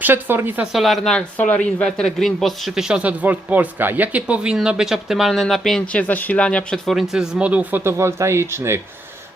Przetwornica solarna Solar Inverter Greenboss 3000 V Polska. Jakie powinno być optymalne napięcie zasilania przetwornicy z modułów fotowoltaicznych?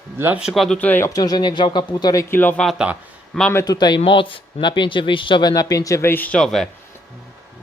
Dla przykładu tutaj obciążenie grzałka 1,5 kW. Mamy tutaj moc, napięcie wyjściowe, napięcie wejściowe.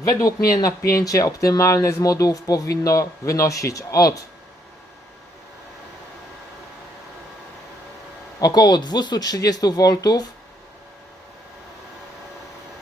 Według mnie napięcie optymalne z modułów powinno wynosić od około 230 V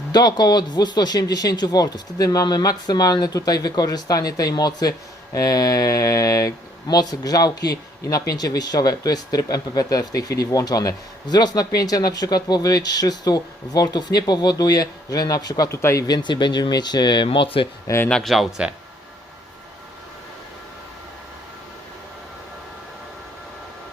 do około 280 V. Wtedy mamy maksymalne tutaj wykorzystanie tej mocy, e, mocy grzałki i napięcie wyjściowe. Tu jest tryb MPPT w tej chwili włączony. Wzrost napięcia na przykład powyżej 300 V nie powoduje, że na przykład tutaj więcej będziemy mieć e, mocy e, na grzałce.